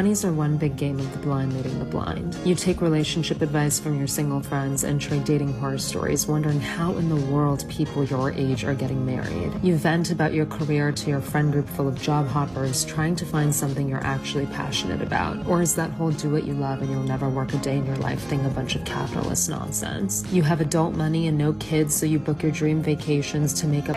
Twenties are one big game of the blind leading the blind. You take relationship advice from your single friends and trade dating horror stories, wondering how in the world people your age are getting married. You vent about your career to your friend group full of job hoppers, trying to find something you're actually passionate about. Or is that whole do what you love and you'll never work a day in your life thing a bunch of capitalist nonsense? You have adult money and no kids, so you book your dream vacations to make up.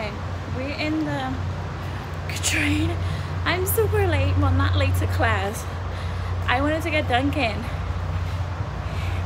Okay, we're in the train. I'm super late. Well, not late to class. I wanted to get Dunkin',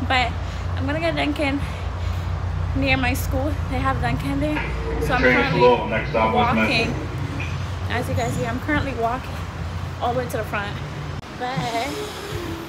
but I'm gonna get Dunkin' near my school. They have Dunkin' there, so I'm currently walking. As you guys see, I'm currently walking all the way to the front. But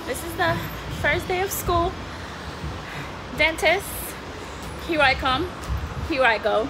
this is the first day of school. Dentist, here I come, here I go.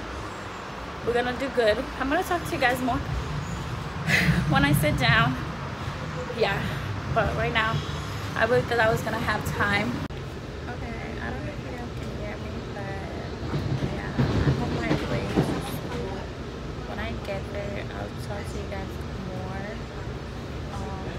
We're gonna do good. I'm gonna talk to you guys more when I sit down. Yeah but right now I really thought I was gonna have time okay I don't know if you guys can hear me but yeah I'm on my way when I get there I'll talk to you guys more um,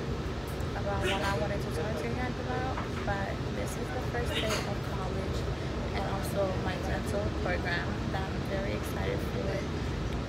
about what I wanted to talk to you guys about but this is the first day of college and also my dental program that I'm very excited for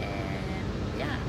and yeah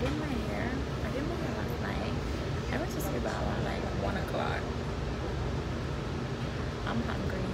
did my hair. I did my hair last night. I went to sleep about like 1 o'clock. I'm hungry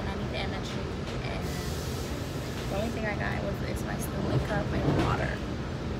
and I need energy and the only thing I got was is my Stanley cup and water.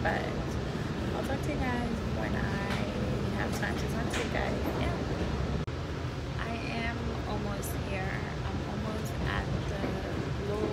But I'll talk to you guys when I have time to talk to you guys. Yeah. I am almost here. I'm almost at the blue.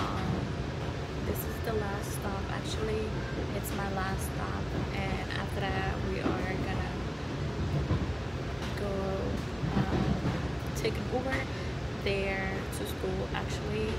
Um, this is the last stop actually it's my last stop and after that we are gonna go um, take an Uber there to school. Actually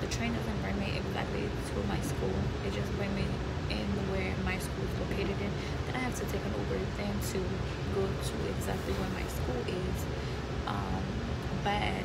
the train doesn't bring me exactly to my school it just brings me in where my school is located in then I have to take an Uber then to go to exactly where my school is um, but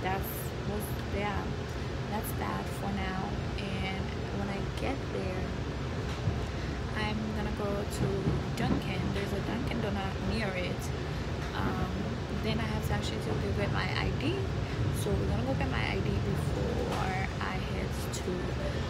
that's was yeah that's that for now and when I get there I'm gonna go to Dunkin. There's a Dunkin Donut near it. Um, have to get my ID. So we're gonna go get my ID before I head to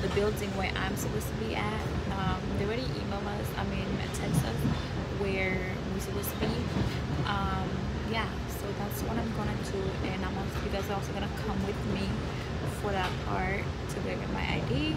the building where I'm supposed to be at. Um, they already emailed us, I mean text where we're supposed to be. Um, yeah, so that's what I'm gonna do and I'm also, you guys are also gonna come with me for that part to get my ID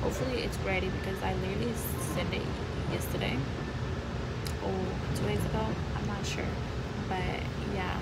hopefully it's ready because I literally sent it yesterday or two days ago I'm not sure but yeah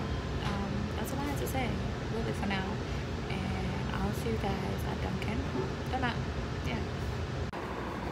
that's all I have to say. Really for now. And I'll see you guys at Dunkin. Donut. Yeah.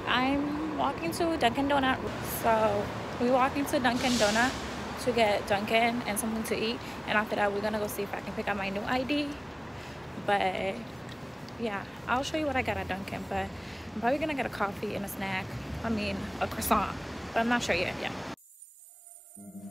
I'm walking to Dunkin Donut. So we're walking to Dunkin Donut to get Dunkin and something to eat. And after that we're gonna go see if I can pick up my new ID but yeah I'll show you what I got at Dunkin. But I'm probably gonna get a coffee and a snack. I mean, a croissant, but I'm not sure yet. Yeah.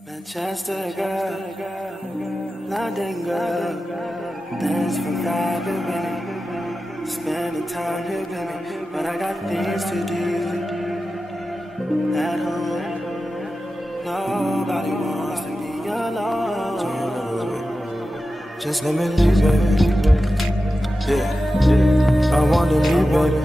Manchester girl, London girl, dance for five to winning, spending time here with me, but I got things to do at home. Nobody wants to be alone. Just let me leave, baby. Yeah. I want to leave, baby.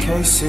KC,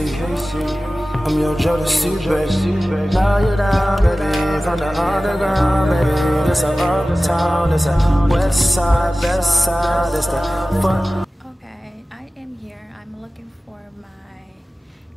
I'm your Jodeci, baby. Now you're down, baby. From the underground, baby. This a uptown, this a west side, best side, this the fun. Okay, I am here. I'm looking for my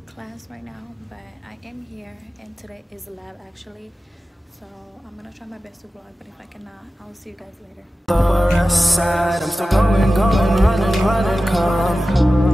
class right now, but I am here, and today is lab actually so i'm gonna try my best to vlog but if i cannot i'll see you guys later side, i'm still going going running running come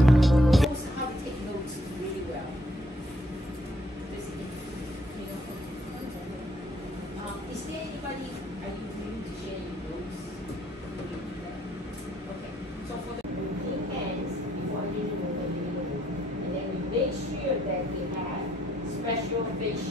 Make sure that we have special fish,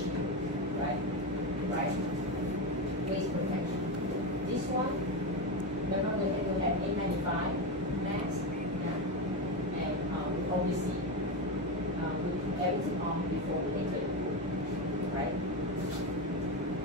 right? right? Waste protection. This one, that will have A95 max, yeah? and um, um, lights on before we right?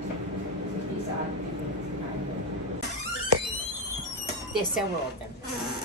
So these are. There's several of them.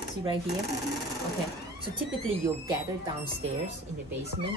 See right here? Okay. So typically you'll gather downstairs in the basement.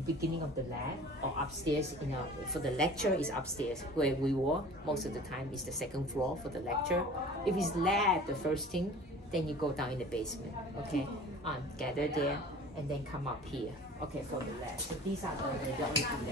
Beginning of the lab or upstairs in a, for the lecture is upstairs where we were most of the time is the second floor for the lecture. If it's lab the first thing then you go down in the basement okay? Um, gather there and then come up here okay for the lab. So these are the, the only thing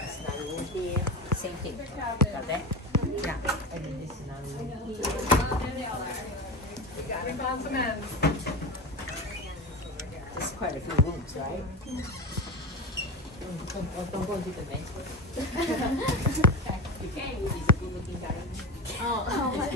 There's another room there same thing. Got that? Yeah. And then this is another room there's quite a few rooms right don't, don't, go into the one. you can he's a good looking guy. Oh,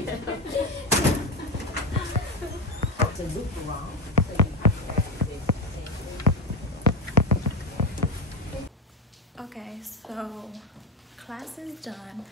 to look around. Okay, so class is done.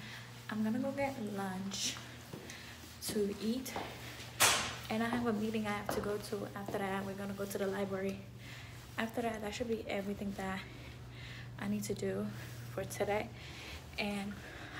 I'm gonna go get lunch to eat. And I have a meeting I have to go to. After that, we're gonna go to the library. After that, that should be everything that I need to do for today. And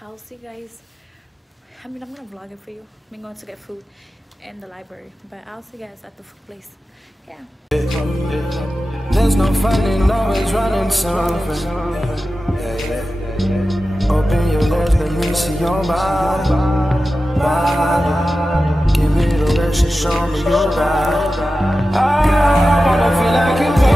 I'll see you guys. I mean, I'm gonna vlog it for you. I'm going to get food in the library, but I'll see you guys at the food place. Yeah. There's no fun in always running something. Yeah. Open your legs, let me see your body. Body. Give me the rest show me your body.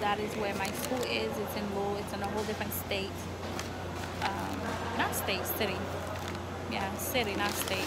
That is where my school is. It's in Lowell. It's in a whole different state. Um, not state, city. Yeah, city, not state.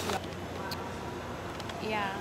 Yeah.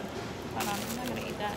Hold on, I'm not gonna eat that.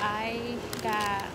I got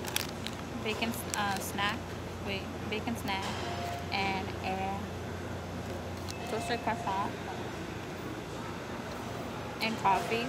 bacon uh, snack. Wait, bacon snack and a toasted croissant and coffee.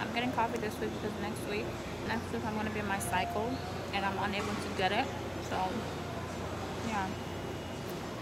I'm getting coffee this week because next week, next week I'm gonna be on my cycle and I'm unable to get it. So yeah,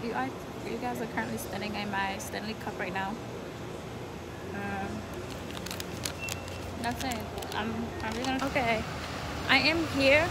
you are you guys are currently standing in my Stanley cup right now. Um, that's it. I'm I'm really gonna okay. I am here.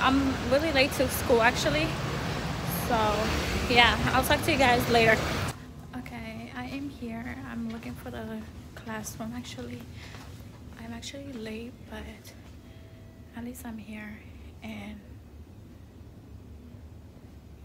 I'm really late to school actually. So yeah, I'll talk to you guys later. Okay, I am here. I'm looking for the classroom actually. I'm actually late, but at least I'm here and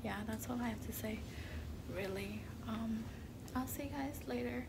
yeah, that's all I have to say really. Um I'll see you guys later.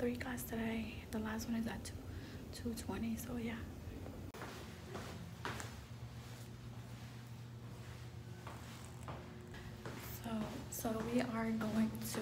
Three class today. The last one is at 2 220, so yeah. So, so we are going to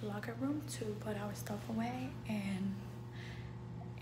the locker room to put our stuff away, and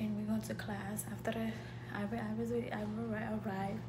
and we're going to class. After the, I I was I arrived.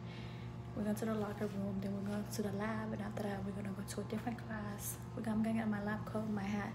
We're going to the locker room, then we're going to the lab, and after that, we're gonna go to a different class. We're gonna, I'm gonna get my lab coat, my hat,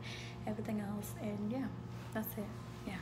everything else, and yeah, that's it. Yeah.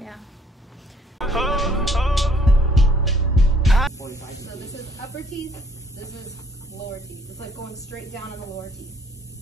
Yeah. So this is upper teeth, this is lower teeth. It's like going straight down on the lower teeth.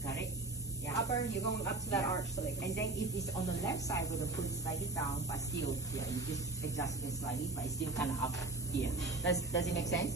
Got it? Yeah. Upper, you're going up to that arch so they. And then if it's on the left side, we're gonna put it slightly down, but still, yeah, you just adjust it slightly, but it's still kind of up here. Does Does it make sense?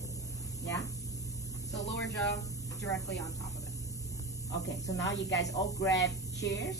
Yeah. So lower jaw directly on top of it. Okay. So now you guys all grab chairs,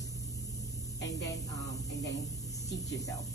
and then um and then seat yourself.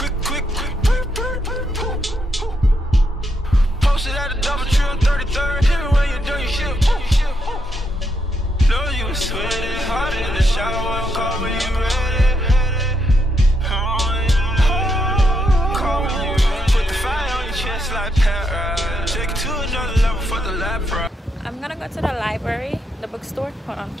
I'm gonna go to the library, the bookstore. Hold on.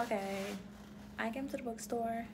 Okay, I came to the bookstore.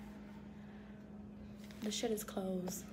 The shit is closed.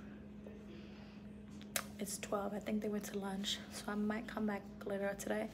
It's 12. I think they went to lunch, so I might come back later today.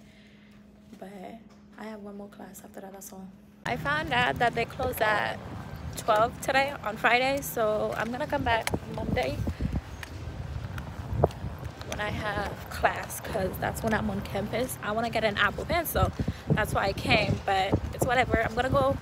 But I have one more class after that. That's all. I found out that they closed at 12 today on Friday, so I'm gonna come back Monday when I have class because that's when I'm on campus. I want to get an Apple Pencil. That's why I came, but it's whatever. I'm going to go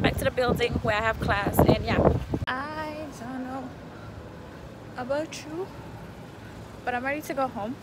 back to the building where I have class and yeah. I don't know about you, but I'm ready to go home.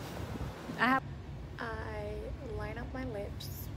I have I line up my lips.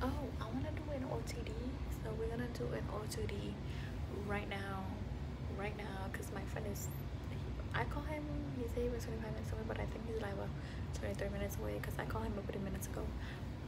Oh, I want to do an OTD. So we're going to do an OTD right now. Right now because my friend is I call him, he said he was 25 minutes away, but I think he's like about 23 minutes away because I called him about 30 minutes ago.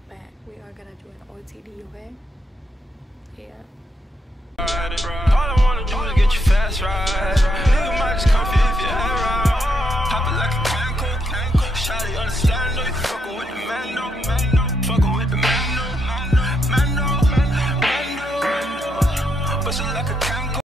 But we are gonna do an OTD, okay? Yeah. All I wanna do is get you fast.